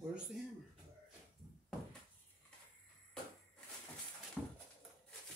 Where's the hammer?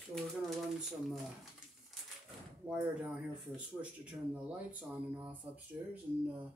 So we're gonna run some uh, wire down here for a switch to turn the lights on and off upstairs. And uh,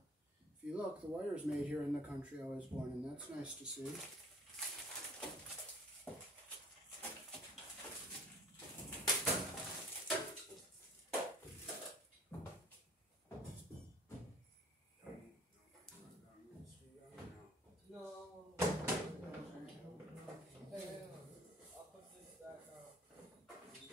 if you look, the wire is made here in the country I was born in. That's nice to see.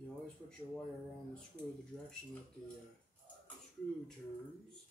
You always put your wire around the screw the direction that the uh, screw turns.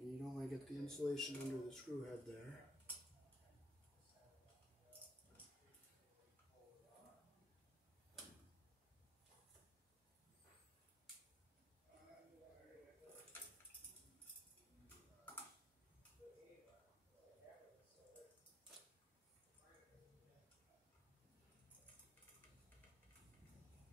And you don't want to get the insulation under the screw head there.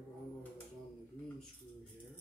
Ground wire is on the green screw here.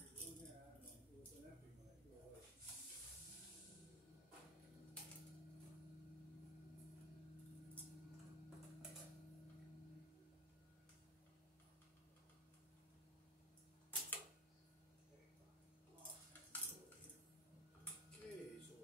Okay, so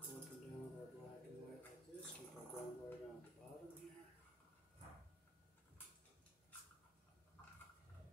go up and down with our black and white like this, keep our ground wire down at the bottom here.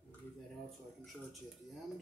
I'll leave that so I can show it to you at the end.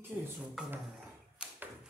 Okay, so put our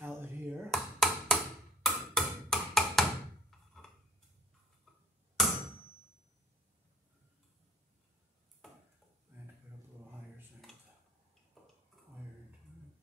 outlet here. I had to put up a little higher so I get the wire into it.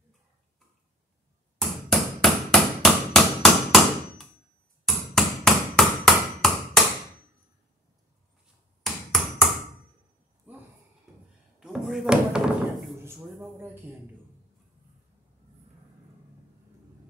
Well, don't worry about what I can't do, just worry about what I can do.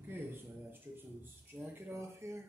Okay, so I gotta strip some of this jacket off here.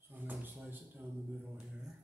So I'm gonna slice it down the middle here.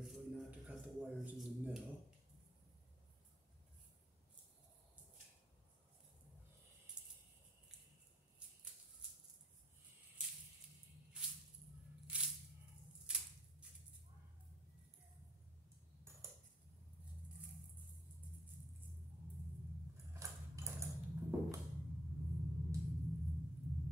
Carefully not to cut the wires in the middle.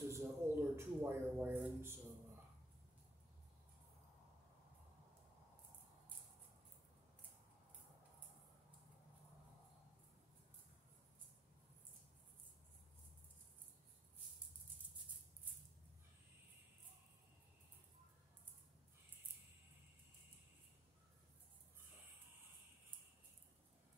This is an older two-wire wiring, so uh,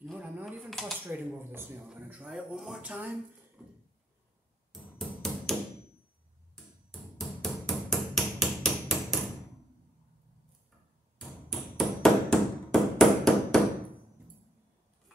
you know what? I'm not even frustrating over this nail. I'm gonna try it one more time.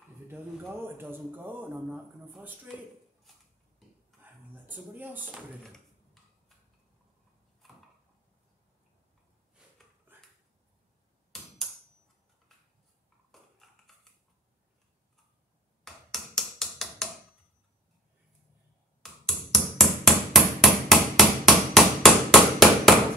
If it doesn't go, it doesn't go, and I'm not gonna frustrate. I will let somebody else put it in.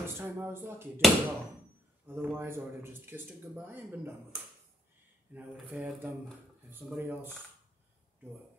This time I was lucky, did it all. Otherwise, I would have just it goodbye and been done with it. And I would have had them, have somebody else do it.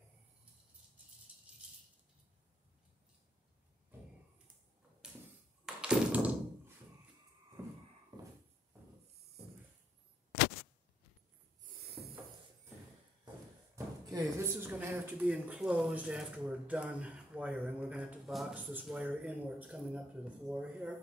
Okay, this is gonna have to be enclosed after we're done wiring. We're gonna have to box this wire in where it's coming up to the floor here.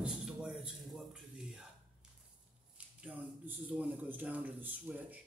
This is the wire that's gonna go up to the, uh, down, this is the one that goes down to the switch.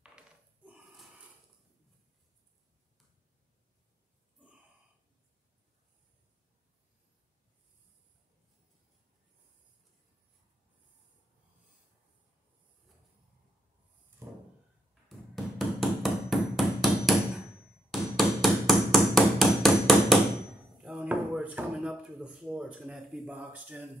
Down here where it's coming up through the floor, it's gonna have to be boxed in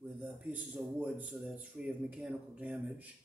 with uh, pieces of wood so that's free of mechanical damage.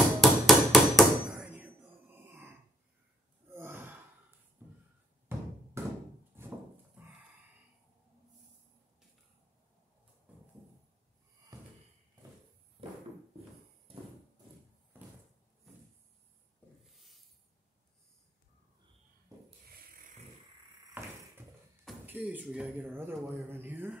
Okay, so we gotta get our other wire in here.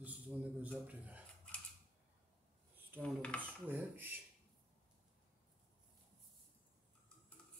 This is one that goes up to the, down to the switch.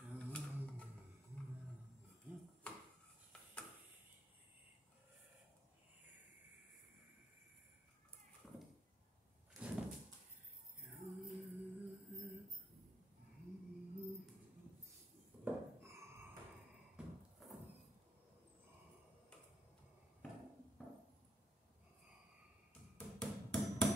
Down.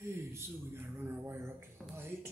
Okay, so we gotta run our wire up to the light.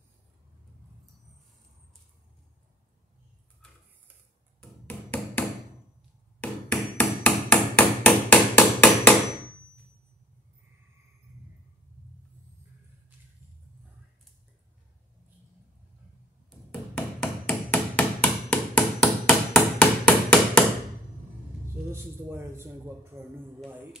Go up to our new light.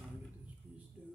Let me get this piece down.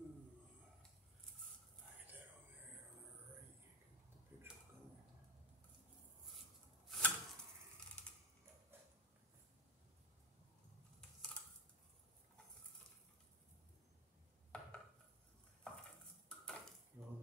Get that over there on the right. The picture going.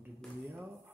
Get all the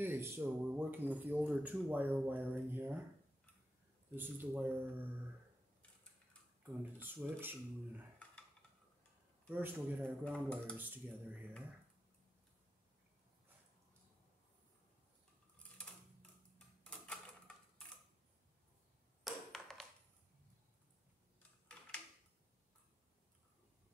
Okay, so we're working with the older two wire wiring here. This is the wire going to the switch and first we'll get our ground wires together here.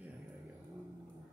Yeah, I gotta get one more.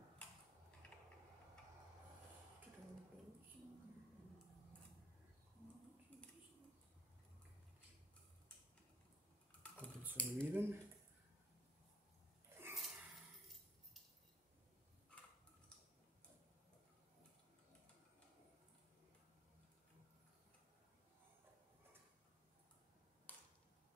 Hope it's so even.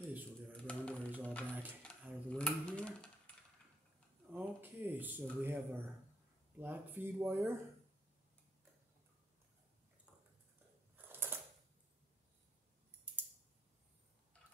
Okay, so we got our ground wires all back out of the way here. Okay, so we have our black feed wire.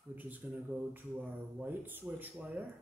Which is gonna go to our white switch wire.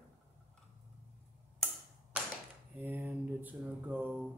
And it's gonna go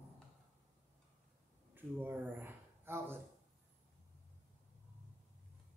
to our uh, outlet.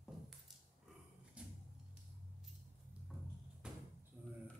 So I'm gonna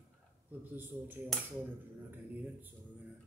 flip this little tail shorter because we're not gonna need it, so we're gonna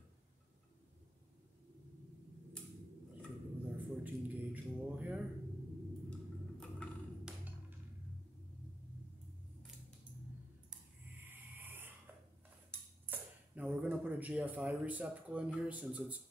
strip it with our fourteen gauge roll here. Now we're gonna put a GFI receptacle in here since it's,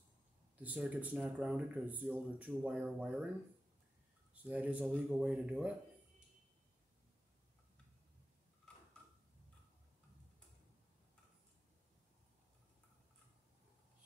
the circuit's not grounded because it's the older two wire wiring. So that is a legal way to do it.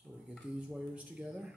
So we get these wires together.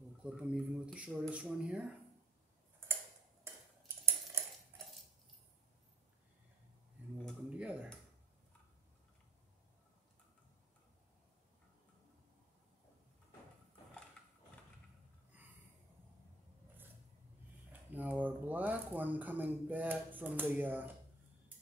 We'll clip them even with the shortest one here. And we'll hook them together. Now our black one coming back from the uh,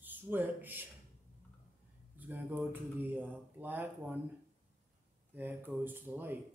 switch is going to go to the uh, black one that goes to the light.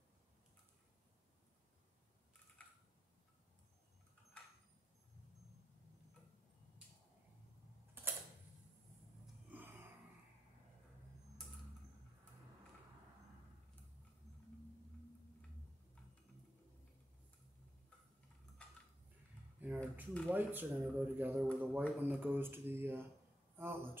And our two whites are going to go together with a white one that goes to the uh, outlet,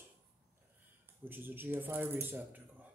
which is a GFI receptacle,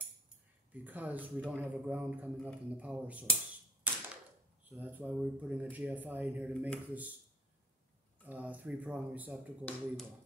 because we don't have a ground coming up in the power source. So that's why we're putting a GFI in here to make this uh, three-prong receptacle legal.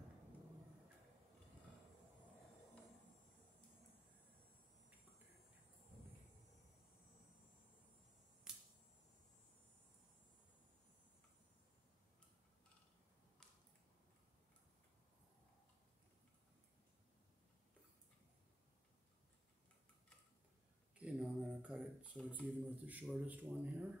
Okay, now I'm gonna cut it so it's even with the shortest one here.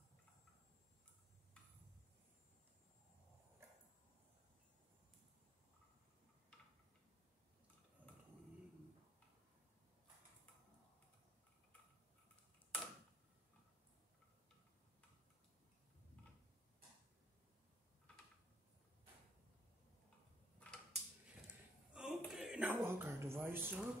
Okay, now hook our device up.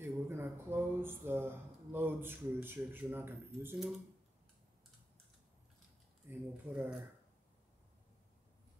Okay, we're gonna close the load screws here because we're not gonna be using them. And we'll put our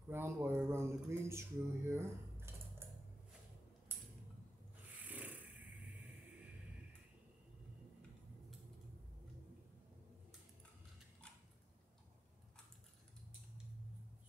ground wire around the green screw here.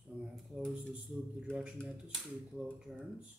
So I'm going to close this loop the direction that the screw flow turns.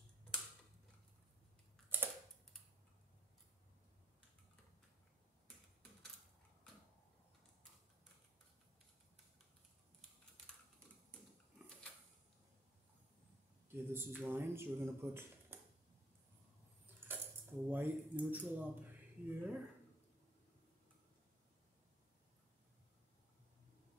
Okay, this is lined, so we're going to put the white neutral up here.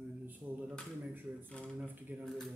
And then just hold it up here, make sure it's long enough to get under the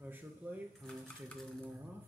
pressure plate. And let's take a little more off.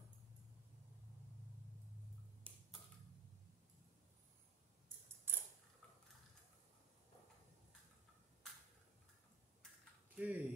Okay.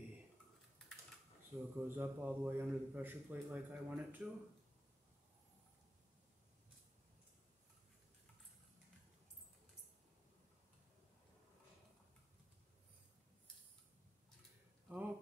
So it goes up all the way under the pressure plate like I want it to.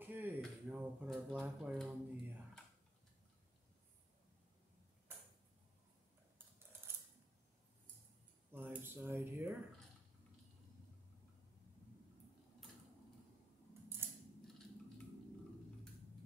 Okay, now we'll put our black wire on the uh, live side here.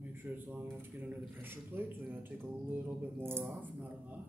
Make sure it's long enough to get under the pressure plate, so I gotta take a little bit more off, not a lot.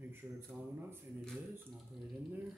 Make sure it's long enough, and it is, and I'll put it in there.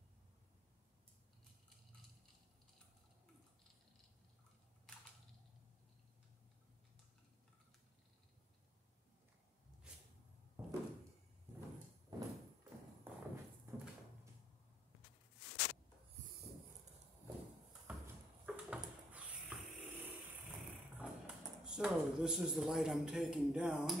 So this is the light I'm taking down,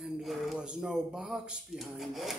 and there was no box behind it.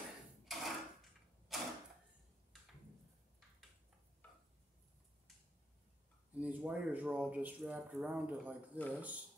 And these wires are all just wrapped around it like this,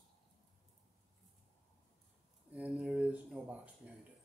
and there is no box behind it.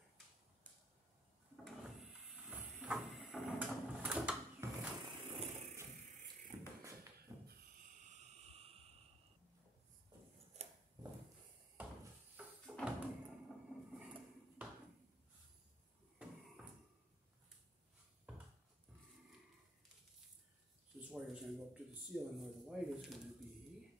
This wire is going to go up to the ceiling where the light is going to be.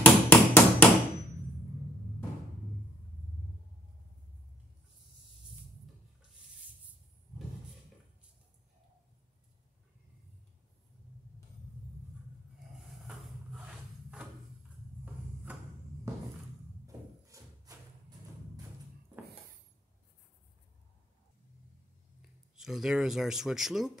So there is our switch loop.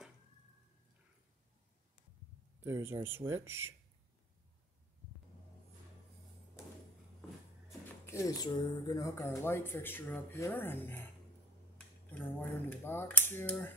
There's our switch. Okay, so we're going to hook our light fixture up here and put our wire into the box here.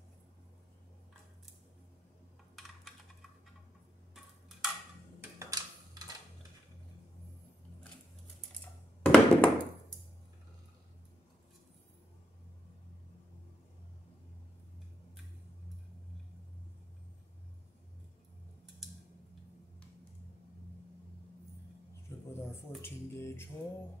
Stick with our 14 gauge hole.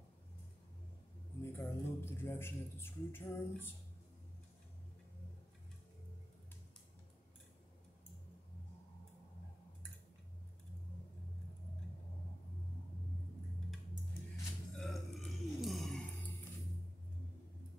Make our loop the direction that the screw turns.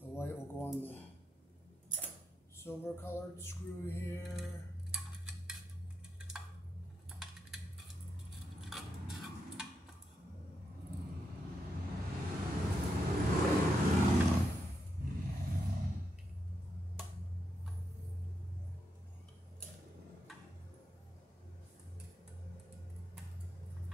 The white will go on the silver colored screw here.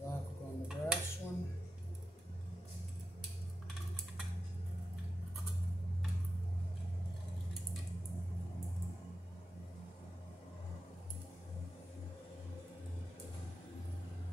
Black will go on the brass one.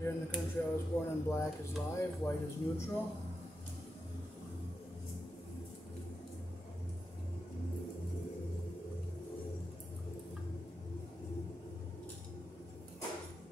Here in the country I was born in black is live, white is neutral.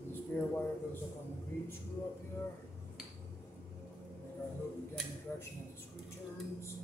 The spear wire goes up on the green screw up here. Make our loop again the direction that the screw turns.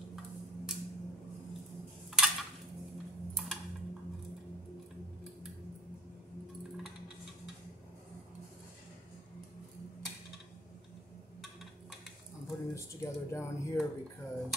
I'm putting this together down here because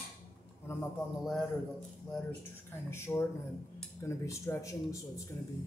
when I'm up on the ladder, the ladder's kind of short and I'm going to be stretching, so it's going to be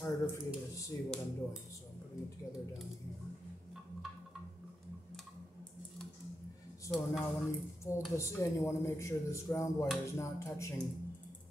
harder for you to see what I'm doing. So I'm putting it together down here. So now when you fold this in, you want to make sure this ground wire is not touching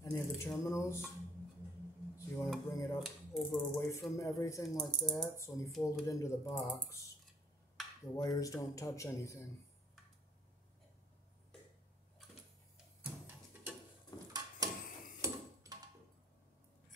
any of the terminals. So you want to bring it up over away from everything like that. So when you fold it into the box, the wires don't touch anything.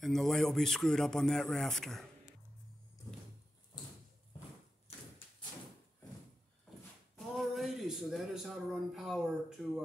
And the light will be screwed up on that rafter. Alrighty, so that is how to run power to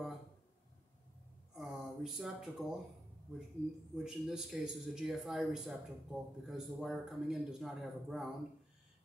a, a receptacle, which, which in this case is a GFI receptacle because the wire coming in does not have a ground.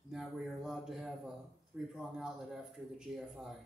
And that way you're allowed to have a three-prong outlet after the GFI.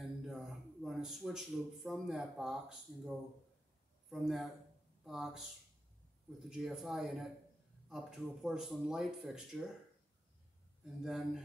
And uh, run a switch loop from that box and go from that box with the GFI in it up to a porcelain light fixture and then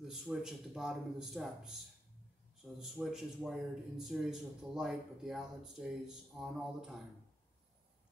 the switch at the bottom of the steps. So the switch is wired in series with the light, but the outlet stays on all the time.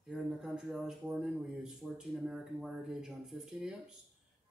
Here in the country I was born in, we use 14 American wire gauge on 15 amps,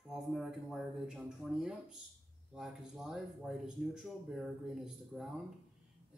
12 American wire gauge on 20 amps. Black is live, white is neutral, bare green is the ground,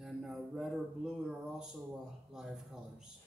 and uh, red or blue are also uh, live colors.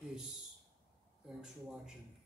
Peace. Thanks for watching.